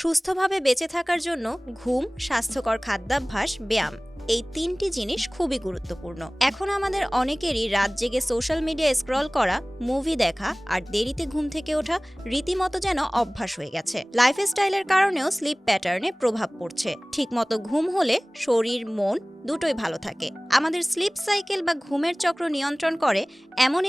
সুস্থভাবে বেঁচে থাকার জন্য ঘুম, স্বাস্থ্যকর খাদ্যাভ্যাস, ব্যায়াম, এই তিনটি জিনিস খুবই গুরুত্বপূর্ণ। এখন আমাদের অনেকেরই রাত জেগে সোশ্যাল মিডিয়া স্ক্রল করা, মুভি দেখা আর দেরিতে ঘুম থেকে ওঠা রীতিমতো যেন অভ্যাস হয়ে গেছে। লাইফস্টাইলের কারণেও স্লিপ প্যাটার্নে প্রভাব পড়ছে। ঠিকমতো ঘুম হলে শরীর, মন দুটোই ভালো থাকে। আমাদের স্লিপ সাইকেল বা ঘুমের চক্র নিয়ন্ত্রণ করে এমন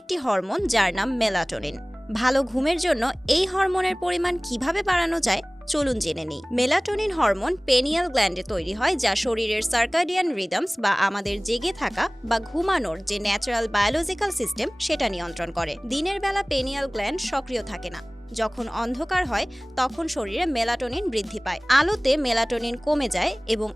একটি হরমোন যার নাম মেলাটোনিন। ভালো ঘুমের জন্য এই হরমোনের পরিমাণ কীভাবে বাড়ানো যায় চলুন জেনে নিই। মেলাটোনিন হরমোন পেনিয়াল গ্ল্যান্ডে তৈরি হয়, যা শরীরের সার্কাডিয়ান রিদমস বা আমাদের জেগে থাকা বা ঘুমানোর যে ন্যাচারাল বায়োলজিক্যাল সিস্টেম, সেটা নিয়ন্ত্রণ করে। দিনের বেলা পেনিয়াল গ্ল্যান্ড সক্রিয় থাকে না। যখন অন্ধকার হয়, তখন শরীরে মেলাটোনিন বৃদ্ধি পায়। আলোতে মেলাটোনিন কমে যায় এবং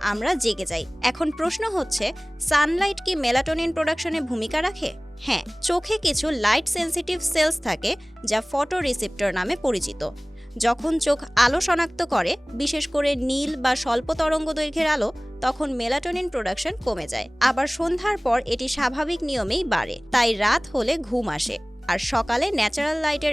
আমরা জেগে যাই। এখন প্রশ্ন হচ্ছে, সানলাইট কি মেলাটোনিন প্রোডাকশনে ভূমিকা রাখে? হ্যাঁ চোখে কিছু লাইট সেন্সিটিভ সেলস থাকে, যা ফটো রিসেপ্টর নামে পরিচিত। যখন চোখ আলো শনাক্ত করে, বিশেষ করে নীল বা স্বল্প তরঙ্গ দৈর্ঘ্যের আলো, তখন মেলাটোনিন প্রোডাকশন কমে যায়। আবার সন্ধ্যার পর এটি স্বাভাবিক নিয়মেই বাড়ে, তাই রাত হলে ঘুম আসে। আর সকালে ন্যাচারাল লাইটের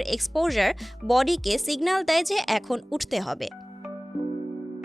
এক্সপোজার বডিকে সিগন্যাল দেয় যে এখন উঠতে হবে।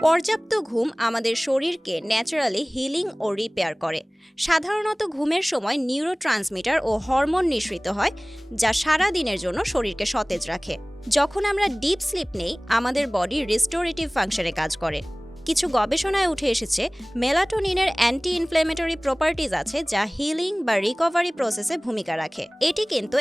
পর্যাপ্ত ঘুম আমাদের শরীরকে ন্যাচারালি হিলিং ও রিপেয়ার করে। সাধারণত ঘুমের সময় নিউরোট্রান্সমিটার ও হরমোন নিঃসৃত হয়, যা সারা দিনের জন্য শরীরকে সতেজ রাখে। যখন আমরা ডিপ স্লিপ নেই, আমাদের বডি রিস্টোরেটিভ ফাংশনে কাজ করে। কিছু গবেষণায় উঠে এসেছে, মেলাটোনিনের অ্যান্টি ইনফ্লেমেটরি প্রপার্টিজ আছে যা হিলিং বা রিকভারি প্রসেসে ভূমিকা রাখে। এটি কিন্তু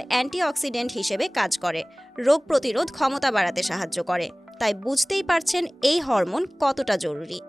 অ্যান্টিঅক্সিডেন্ট হিসেবে কাজ করে, রোগ প্রতিরোধ ক্ষমতা বাড়াতে সাহায্য করে। তাই বুঝতেই পারছেন এই হরমোন কতটা জরুরি।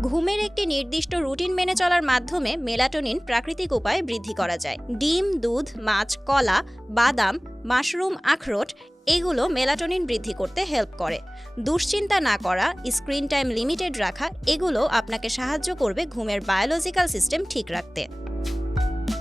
ঘুমের একটি নির্দিষ্ট রুটিন মেনে চলার মাধ্যমে মেলাটোনিন প্রাকৃতিক উপায়ে বৃদ্ধি করা যায়। ডিম, দুধ, মাছ, কলা, বাদাম মাশরুম আখরোট, এগুলো মেলাটোনিন বৃদ্ধি করতে হেল্প করে। দুশ্চিন্তা না করা, স্ক্রিন টাইম লিমিটেড রাখা, এগুলো আপনাকে সাহায্য করবে ঘুমের বায়োলজিক্যাল সিস্টেম ঠিক রাখতে।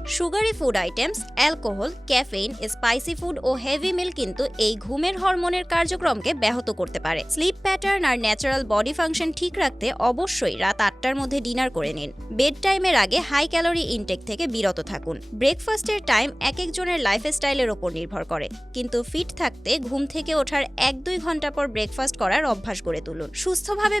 Sugary food items alcohol caffeine spicy food ও হেভি মিল কিন্তু এই ঘুমের হরমোনের কার্যক্রমকে ব্যাহত করতে পারে। স্লিপ প্যাটার্ন আর ন্যাচারাল বডি ফাংশন ঠিক রাখতে অবশ্যই রাত আটটার মধ্যে ডিনার করে নিন। বেড টাইমের আগে হাই ক্যালোরি ইনটেক থেকে বিরত থাকুন। ব্রেকফাস্টের টাইম এক একজনের লাইফস্টাইলের ওপর নির্ভর করে। কিন্তু ফিট থাকতে ঘুম থেকে ওঠার এক দুই ঘণ্টা পর ব্রেকফাস্ট করার অভ্যাস গড়ে তুলুন। সুস্থভাবে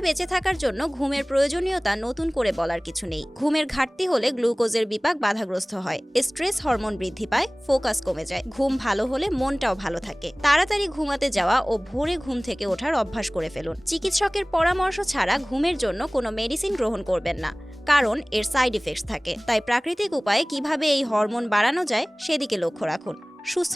বেঁচে থাকার জন্য ঘুমের প্রয়োজনীয়তা নতুন করে বলার কিছু নেই। ঘুমের ঘাটতি হলে গ্লুকোজের বিপাক বাধাগ্রস্ত হয়। স্ট্রেস হরমোন বৃদ্ধি পায়, ফোকাস কমে যায়। ঘুম ভালো হলে মনটাও ভালো থাকে। তাড়াতাড়ি ঘুমাতে যাওয়া ও ভোরে ঘুম থেকে ওঠার অভ্যাস করে ফেলুন। চিকিৎসকের পরামর্শ ছাড়া ঘুমের জন্য কোনো মেডিসিন গ্রহণ করবেন না, কারণ এর সাইড ইফেক্টস থাকে। তাই প্রাকৃতিক উপায়ে কীভাবে এই হরমোন বাড়ানো যায় সেদিকে লক্ষ্য রাখুন। সুস্থ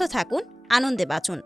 থাকুন, আনন্দে বাঁচুন।